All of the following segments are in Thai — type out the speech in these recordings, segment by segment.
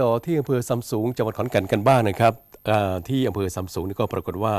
ต่อที่อำเภอซำสูงจังหวัดขอนแก่นกันบ้างนะครับอ่าที่อำเภอซำสูงนี่ก็ปรากฏว่า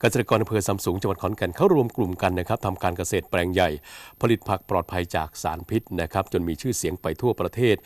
เกษตรกรอำเภอซำสูงจังหวัดขอนแก่นเขารวมกลุ่มกันนะครับทำการเกษตรแปลงใหญ่ ผลิตผักปลอดภัยจากสารพิษนะครับจนมีชื่อเสียงไปทั่วประเทศ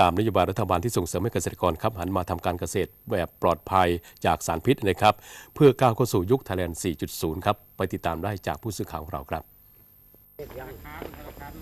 ตามนโยบายรัฐบาลที่ส่งเสริมให้เกษตรกรครับหันมาทำการเกษตรแบบปลอดภัยจากสารพิษนะครับเพื่อก้าวเข้าสู่ยุคไทยแลนด์ 4.0 ครับไปติดตามได้จากผู้สื่อข่าวของเราครับ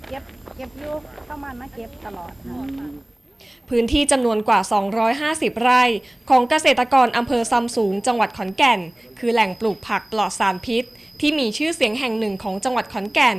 เก็บเก็บอยู่เข้ามามาเก็บตลอดค่ะ พื้นที่จำนวนกว่า 250 ไร่ ของเกษตรกรอำเภอซำสูง จังหวัดขอนแก่น คือแหล่งปลูกผักปลอดสารพิษ ที่มีชื่อเสียงแห่งหนึ่งของจังหวัดขอนแก่น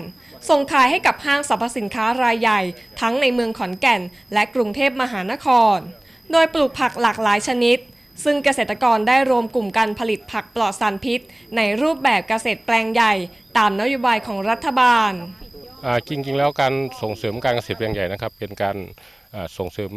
ส่งขายให้กับห้างสรรพสินค้ารายใหญ่ ทั้งในเมืองขอนแก่น และกรุงเทพมหานคร โดยปลูกผักหลากหลายชนิด ซึ่งเกษตรกรได้รวมกลุ่มการผลิตผักปลอดสารพิษ ในรูปแบบเกษตรแปลงใหญ่ ตามนโยบายของรัฐบาล จริงๆแล้วการส่งเสริมการเกษตรแปลงใหญ่นะครับ เป็นการส่งเสริม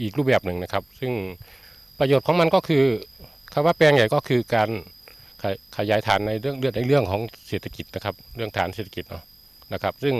อีกรูปแบบหนึ่งนะครับ ซึ่งประโยชน์ของมันก็คือคำว่าแปลงใหญ่ก็คือการขยายฐานในเรื่องเรื่องในเรื่องของเศรษฐกิจนะครับ เรื่องฐานเศรษฐกิจเนาะนะครับ ซึ่ง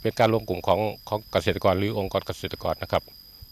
เป็นการรวมกลุ่มของของเกษตรกรหรือองค์กรเกษตรกรนะครับ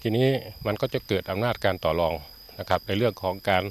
ทีนี้มันก็จะเกิดอำนาจการต่อรองนะครับ ในเรื่องของการ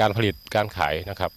การผลิตการขายนะครับ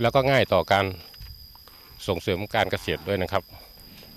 แล้วก็ง่ายต่อการ ส่งเสริมการเกษตรด้วยนะครับ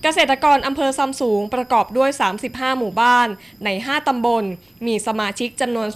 เกษตรกรอำเภอซำสูงประกอบด้วย 35 หมู่บ้าน ใน 5 ตำบล มีสมาชิกจำนวน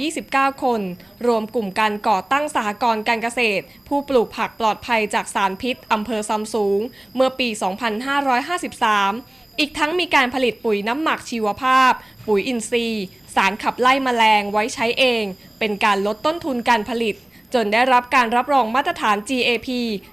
429 คน รวมกลุ่มการก่อตั้งสหกรณ์การเกษตร ผู้ปลูกผักปลอดภัยจากสารพิษอำเภอซำสูง เมื่อปี 2553อีกทั้งมีการผลิตปุ๋ยน้ำหมักชีวภาพ ปุ๋ยอินทรีย์ สารขับไล่แมลงไว้ใช้เอง เป็นการลดต้นทุนการผลิต จนได้รับการรับรองมาตรฐาน GAP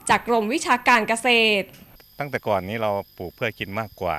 จากกรมวิชาการเกษตร ตั้งแต่ก่อนนี้เราปลูกเพื่อกินมากกว่า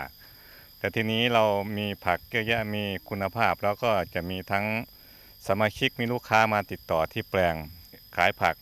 แต่ทีนี้เรามีผักเยอะแยะมีคุณภาพ แล้วก็จะมีทั้งสมาชิกมีลูกค้ามาติดต่อที่แปลงขายผัก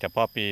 เฉพาะปี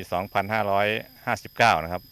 2559 นะครับ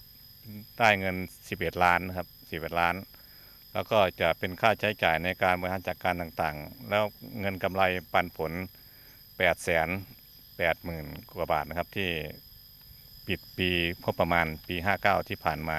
ได้เงิน 11 ล้านนะครับ 11 ล้าน แล้วก็จะเป็นค่าใช้จ่ายในการบริหารจัดการต่างๆ แล้วเงินกำไรปันผล 8 แสน8หมื่นกว่าบาทนะครับที่ปิดปีงบประมาณปี 59 ที่ผ่านมา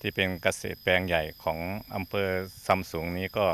ที่เป็นเกษตรแปลงใหญ่ของอำเภอซัมซุงนี้ก็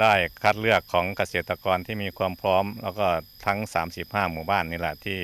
ได้คัดเลือกของเกษตรกรที่มีความพร้อม แล้วก็ทั้ง 35 หมู่บ้านนี่แหละที่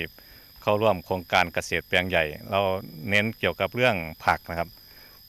เข้าร่วมโครงการเกษตรแปลงใหญ่ เราเน้นเกี่ยวกับเรื่องผักนะครับ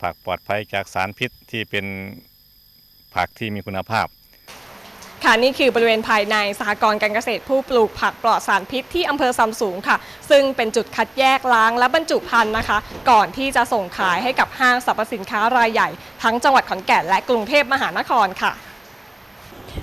ผักปลอดภัยจากสารพิษที่เป็นผักที่มีคุณภาพ ค่ะนี่คือบริเวณภายในสหกรณ์การเกษตรผู้ปลูกผักปลอดสารพิษที่อำเภอซำสูงค่ะ ซึ่งเป็นจุดคัดแยกล้างและบรรจุภัณฑ์นะคะ ก่อนที่จะส่งขายให้กับห้างสรรพสินค้ารายใหญ่ ทั้งจังหวัดขอนแก่นและกรุงเทพมหานครค่ะ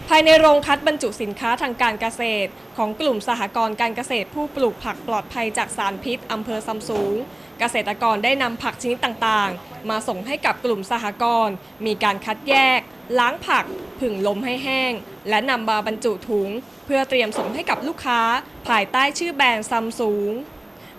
ภายในโรงคัดบรรจุสินค้าทางการเกษตร ของกลุ่มสหกรณ์การเกษตรผู้ปลูกผักปลอดภัยจากสารพิษอำเภอซำสูงเกษตรกรได้นำผักชนิดต่างๆ มาส่งให้กับกลุ่มสหกรณ์มีการคัดแยก ล้างผักผึ่งลมให้แห้ง และนำมาบรรจุถุง เพื่อเตรียมส่งให้กับลูกค้า ภายใต้ชื่อแบรนด์ซัมซุง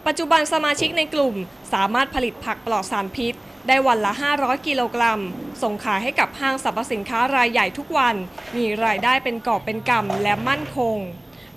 ปัจจุบันสมาชิกในกลุ่มสามารถผลิตผักปลอดสารพิษ ได้วันละ 500 กิโลกรัม ส่งขายให้กับห้างสรรพสินค้ารายใหญ่ทุกวัน มีรายได้เป็นกอบเป็นกำและมั่นคง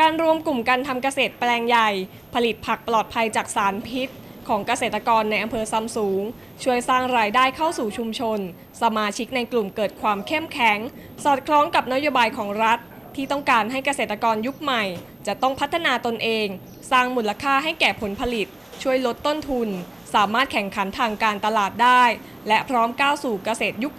การรวมกลุ่มการทำเกษตรแปลงใหญ่ ผลิตผักปลอดภัยจากสารพิษ ของเกษตรกรในอำเภอซำสูง ช่วยสร้างรายได้เข้าสู่ชุมชน สมาชิกในกลุ่มเกิดความเข้มแข็ง สอดคล้องกับนโยบายของรัฐ ที่ต้องการให้เกษตรกรยุคใหม่ จะต้องพัฒนาตนเอง สร้างมูลค่าให้แก่ผลผลิต ช่วยลดต้นทุน สามารถแข่งขันทางการตลาดได้ และพร้อมก้าวสู่เกษตรยุค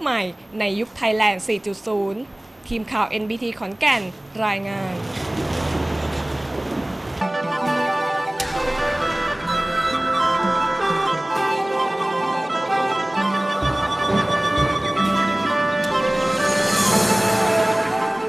ใหม่ในยุคไทยแลนด์ 4.0 ทีมข่าว NBT ขอนแก่น รายงาน